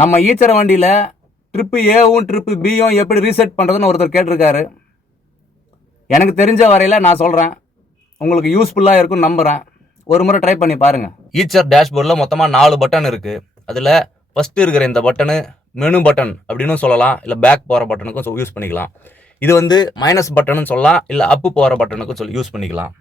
நம்ம ஈச்சர வண்டியில் ட்ரிப்பு ஏவும் ட்ரிப்பு பியும் எப்படி ரீசெட் பண்ணுறதுன்னு ஒருத்தர் கேட்டிருக்காரு. எனக்கு தெரிஞ்ச வரையில் நான் சொல்கிறேன் உங்களுக்கு யூஸ்ஃபுல்லாக இருக்கும்னு நம்புகிறேன் ஒரு முறை ட்ரை பண்ணி பாருங்கள் ஈச்சர் டேஷ்போர்டில் மொத்தமாக நாலு பட்டன் இருக்குது அதில் ஃபஸ்ட்டு இருக்கிற இந்த பட்டனு மெனு பட்டன் அப்படின்னு சொல்லலாம். இல்லை பேக் போகிற பட்டனுக்கும் யூஸ் பண்ணிக்கலாம். இது வந்து மைனஸ் பட்டனுன்னு சொல்லலாம். இல்லை அப்பு போகிற பட்டனுக்கும் சொல்லி யூஸ் பண்ணிக்கலாம்.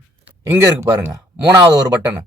இங்கே இருக்குது பாருங்கள் மூணாவது ஒரு பட்டனு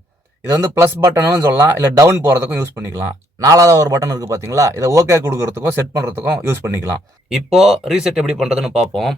இது வந்து ப்ளஸ் பட்டனும் சொல்லலாம். இல்லை டவுன் போகிறதுக்கும் யூஸ் பண்ணிக்கலாம். நாலாவது ஒரு பட்டன் இருக்குது பார்த்தீங்களா இதை ஓகே கொடுக்குறதுக்கும் செட் பண்ணுறதுக்கும் யூஸ் பண்ணிக்கலாம். இப்போது ரீசெட் எப்படி பண்ணுறதுன்னு பார்ப்போம்.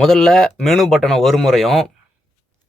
முதல்ல மெனு பட்டனை ஒரு முறையும்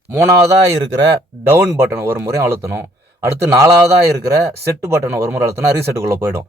மூணாவதாக இருக்கிற டவுன் பட்டனை ஒரு முறையும் அழுத்தணும். அடுத்து நாலாவதாக இருக்கிற செட்டு பட்டனை ஒரு முறை அழுத்தினா ரீசெட்டுக்குள்ளே போயிடும்.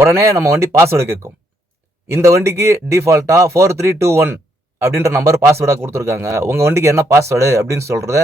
உடனே நம்ம வண்டி பாஸ்வேர்டு கேட்கும் இந்த வண்டிக்கு டிஃபால்ட்டாக ஃபோர் த்ரீ டூ ஒன் அப்படின்ற நம்பர் பாஸ்வேர்டாக கொடுத்துருக்காங்க. உங்கள் வண்டிக்கு என்ன பாஸ்வேர்டு அப்படின்னு சொல்கிறத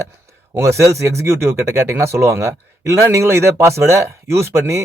உங்கள் சேல்ஸ் எக்ஸிக்யூட்டிவ் கிட்ட கேட்டிங்கன்னா சொல்லுவாங்க. இல்லைனா நீங்களும் இதே பாஸ்வேர்டை யூஸ் பண்ணி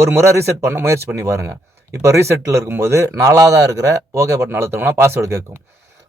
ஒரு முறை ரீசெட் பண்ண முயற்சி பண்ணி பாருங்கள் இப்போ ரீசெட்டில் இருக்கும்போது நாலாவதாக இருக்கிற ஓகே பட்டன் அழுத்தணும்னா பாஸ்வேர்டு கேட்கும்.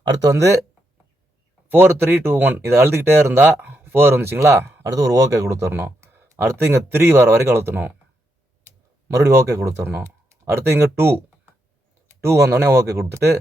அடுத்து வந்து ஃபோர் த்ரீ டூ ஒன் இதை அழுத்திக்கிட்டே இருந்தால் ஃபோர் வந்துச்சிங்களா? அடுத்து ஒரு ஓகே கொடுத்துடணும். அடுத்து இங்கே த்ரீ வர வரைக்கும் அழுத்தணும். மறுபடியும் ஓகே கொடுத்துடணும். அடுத்து இங்கே டூ டூ வந்தோடனே ஓகே கொடுத்துட்டு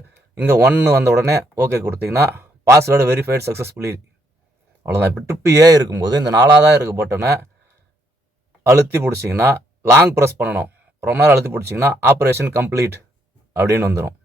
இங்கே ஒன்று வந்த உடனே ஓகே கொடுத்தீங்கன்னா பாஸ்வேர்டு வெரிஃபைட் சக்ஸஸ்ஃபுல்லி அவ்வளோதான் இப்போ ட்ரிப்பு ஏ இருக்கும்போது இந்த நாலாவதாக இருக்க பட்டனை அழுத்தி பிடிச்சிங்கன்னா லாங் ப்ரெஸ் பண்ணணும். ரொம்ப நேரம் அழுத்தி பிடிச்சிங்கன்னா ஆப்ரேஷன் கம்ப்ளீட் அப்படின்னு வந்துடும்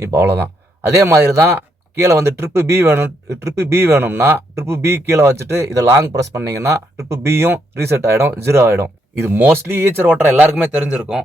இப்போ அவ்வளோதான் அதே மாதிரி தான் கீழே வந்து ட்ரிப்பு பி வேணும் ட்ரிப்பு பி வேணும்னா ட்ரிப்பு பி கீழே வச்சுட்டு இதை லாங் ப்ரெஸ் பண்ணிங்கன்னா ட்ரிப்பு பியும் ரீசெட் ஆகிடும் ஜீரோ ஆகிடும் இது மோஸ்ட்லி ஈச்சர் ஓட்டுற எல்லாருக்குமே தெரிஞ்சிருக்கும்.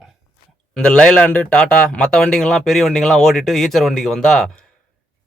இந்த லைலாண்டு டாட்டா மற்ற வண்டிங்கள்லாம் பெரிய வண்டிங்கள்லாம் ஓடிட்டு ஈச்சர் வண்டிக்கு வந்தால்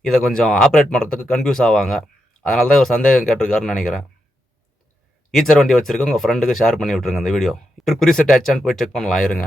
இதை கொஞ்சம் ஆப்ரேட் பண்ணுறதுக்கு கன்ஃபியூஸ் ஆவாங்க. அதனால தான் ஒரு சந்தேகம் கேட்டிருக்காருன்னு நினைக்கிறேன். ஈச்சர் வண்டி வச்சுருக்க உங்கள் ஃப்ரெண்டுக்கு ஷேர் பண்ணி விட்ருங்க இந்த வீடியோ ட்ரிப் ப்ரீசெட் ஆச்சான்னு போய் செக் பண்ணலாம் இருங்க.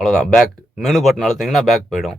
அவ்வளோதான் பேக் மெனு பட்டன் அழுத்திங்கன்னா பேக் போயிடும்.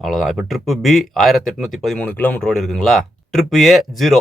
அவ்வளோதான் இப்போ ட்ரிப்பு பி ஆயிரத்தி எட்நூற்றி பதிமூணு கிலோமீட்டர் ரோடு இருக்குங்களா? ட்ரிப்பு ஏ ஜீரோ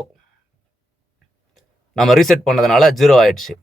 நம்ம ரீசெட் பண்ணதுனால ஜீரோ ஆயிடுச்சு.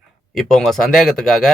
இப்போ உங்கள் சந்தேகத்துக்காக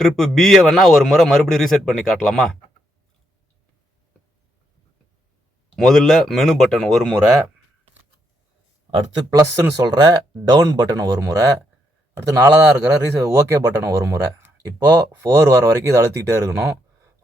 ட்ரிப்பு பியை வேணால் ஒரு முறை மறுபடியும் ரீசெட் பண்ணி காட்டலாமா? முதல்ல மெனு பட்டன் ஒரு முறை அடுத்து ப்ளஸ்ன்னு சொல்கிற டவுன் பட்டனை ஒரு முறை. அடுத்து நாலாவதாக இருக்கிற ரீச ஓகே பட்டனை ஒரு முறை. இப்போது ஃபோர் வர வரைக்கும் இதை அழுத்திக்கிட்டே இருக்கணும்.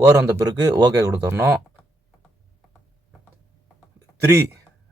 ஃபோர் வந்த பிறகு ஓகே கொடுத்துடணும். த்ரீ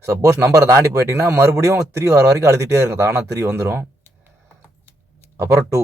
சப்போஸ் நம்பரை தாண்டி போயிட்டிங்கன்னா மறுபடியும் த்ரீ வர வரைக்கும் அழுத்திட்டே இருங்க. தானாக த்ரீ வந்துடும் அப்புறம் டூ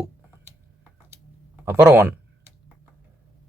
அப்புறம் ஒன்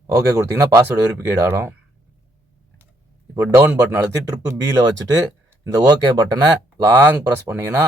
ஓகே கொடுத்தீங்கன்னா பாஸ்வேர்டு வெரிஃபிகேட் ஆகிடும் இப்போ டவுன் பட்டன் அழுத்தி ட்ரிப்பு பியில் வச்சுட்டு இந்த ஓகே பட்டனை லாங் ப்ரெஸ் பண்ணிங்கன்னா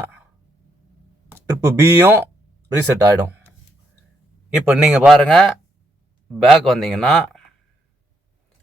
ட்ரிப்பு பியும் ரீசெட் ஆகிடும் இப்போ நீங்கள் பாருங்கள் பேக் வந்தீங்கன்னா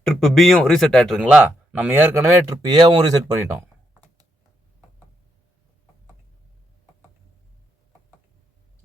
ட்ரிப்பு பியும் ரீசெட் ஆகிட்டுருங்களா நம்ம ஏற்கனவே ட்ரிப் ஏவும் ரீசெட் பண்ணிட்டோம்.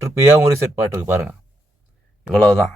ட்ரிப் ஏவும் ரீசெட் பண்ணிட்டு பாருங்கள் இவ்வளவுதான்.